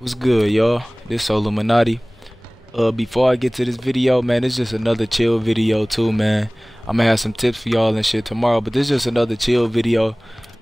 What's good, y'all? This Illuminati. Uh, before I get to this video, man, it's just another chill video too, man. I'm gonna have some tips for y'all and shit tomorrow, but this is just another chill video.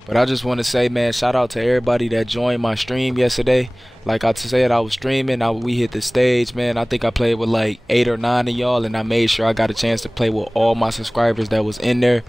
But I just want to say, man, shout out to everybody that joined my stream yesterday. Like I said, I was streaming. I, we hit the stage, man. I think I played with like eight or nine of y'all, and I made sure I got a chance to play with all my subscribers that was in there.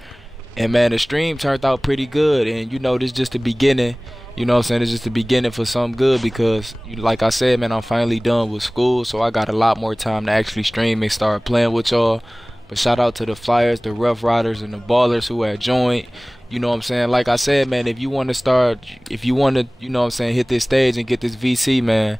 And man, the stream turned out pretty good. And you know, this is just the beginning. You know what I'm saying? It's just the beginning for something good because, like I said, man, I'm finally done with school, so I got a lot more time to actually stream and start playing with y'all. But shout out to the Flyers, the Rough Riders, and the Ballers who had joined. You know what I'm saying? Like I said, man, if you want to start, if you want to, you know what I'm saying, hit this stage and get this VC, man,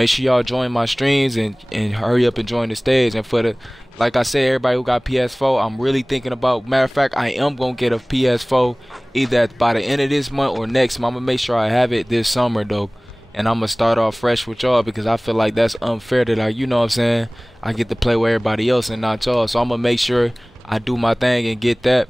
make sure y'all join my streams and, and hurry up and join the stage. And for the, like I said, everybody who got PS4, I'm really thinking about, matter of fact, I am going to get a PS4 either by the end of this month or next. I'm to make sure I have it this summer, though. And I'm to start off fresh with y'all because I feel like that's unfair that I, you know what I'm saying, I get to play with everybody else and not y'all. So I'm to make sure I do my thing and get that.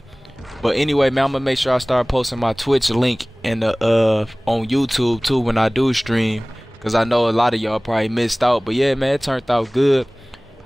But anyway, man, I'm gonna make sure I start posting my Twitch link in the uh on YouTube too when I do stream. Cause I know a lot of y'all probably missed out. But yeah, man, it turned out good.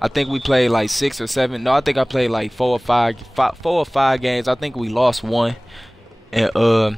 I think we played like six or seven. No, I think I played like four or five, five four or five games. I think we lost one. And uh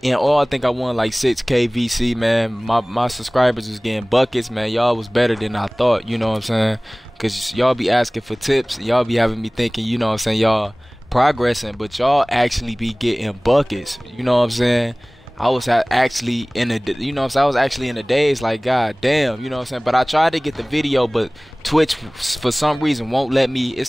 in all I think I won like six KVC. Man. My my subscribers was getting buckets, man. Y'all was better than I thought, you know what I'm saying? Cause y'all be asking for tips. Y'all be having me thinking, you know what I'm saying, y'all progressing, but y'all actually be getting buckets. You know what I'm saying? I was actually in the, you know, I was actually in the days like, god damn, you know what I'm saying. But I tried to get the video, but Twitch for some reason won't let me. It's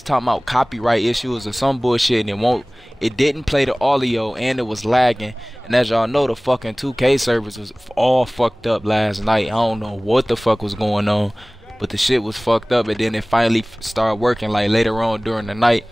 talking about copyright issues or some bullshit, and it won't. It didn't play the audio, and it was lagging. And as y'all know, the fucking 2K service was all fucked up last night. I don't know what the fuck was going on, but the shit was fucked up, and then it finally started working like later on during the night.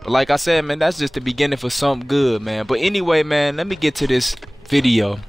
But like I said, man, that's just the beginning for something good, man. But anyway, man, let me get to this video.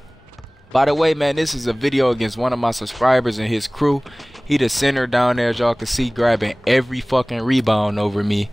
By the way, man, this is a video against one of my subscribers and his crew. He the center down there, as y'all can see, grabbing every fucking rebound over me.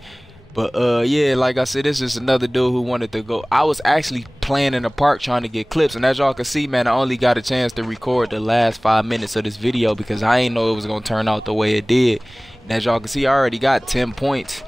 But uh yeah, like I said, this is another dude who wanted to go. I was actually playing in the park trying to get clips, and as y'all can see, man, I only got a chance to record the last five minutes of this video because I ain't know it was gonna turn out the way it did. And as y'all can see, I already got 10 points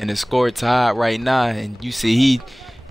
and the score tied right now. And you see he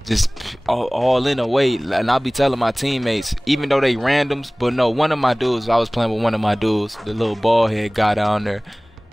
just all, all in a way. And I'll be telling my teammates, even though they randoms, but no, one of my dudes, I was playing with one of my dudes, the little ball head guy down there.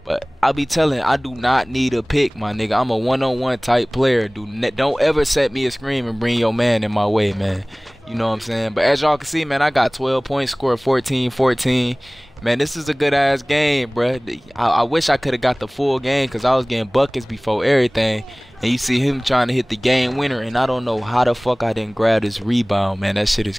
But I'll be telling, I do not need a pick, my nigga. I'm a one-on-one type player. Do don't ever set me a screen and bring your man in my way, man. You know what I'm saying? But as y'all can see, man, I got 12 points, scored 14, 14. Man, this is a good ass game, bro. I, I wish I could have got the full game because I was getting buckets before everything. And you see him trying to hit the game winner, and I don't know how the fuck I didn't grab this rebound, man. That shit is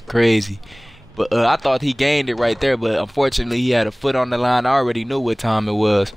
crazy. But uh, I thought he gained it right there, but unfortunately he had a foot on the line. I already knew what time it was.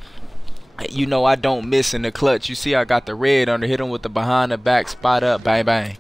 You know I don't miss in the clutch. You see I got the red under, hit him with the behind the back spot up, bang bang.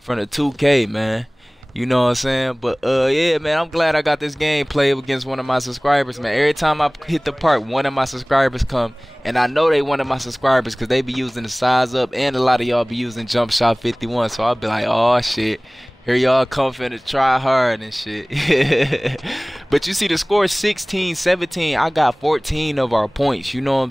From the 2K, man. You know what I'm saying? But uh yeah, man, I'm glad I got this game played against one of my subscribers, man. Every time I hit the park, one of my subscribers come, and I know they one of my subscribers because they be using the size up, and a lot of y'all be using jump shot 51. So I'll be like, oh shit, here y'all come finna try hard and shit. but you see the score 16, 17. I got 14 of our points. You know what I'm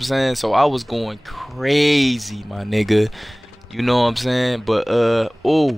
saying? So I was going crazy, my nigga. You know what I'm saying? But uh, oh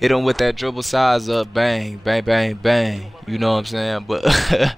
hit him with that dribble size up, bang, bang, bang, bang. You know what I'm saying? But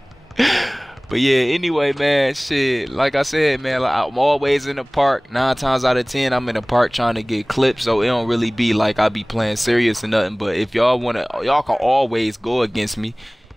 but yeah, anyway, man, shit. Like I said, man, like, I'm always in the park. Nine times out of ten, I'm in the park trying to get clips, so it don't really be like I be playing serious or nothing. But if y'all wanna, y'all can always go against me.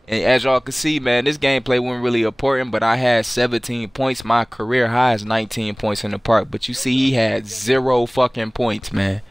And as y'all can see, man, this gameplay wasn't really important, but I had 17 points. My career high is 19 points in the park. But you see, he had zero fucking points, man.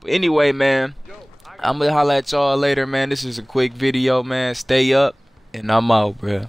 But anyway, man. I'm gonna holla at y'all later, man. This is a quick video, man. Stay up, and I'm out, bruh.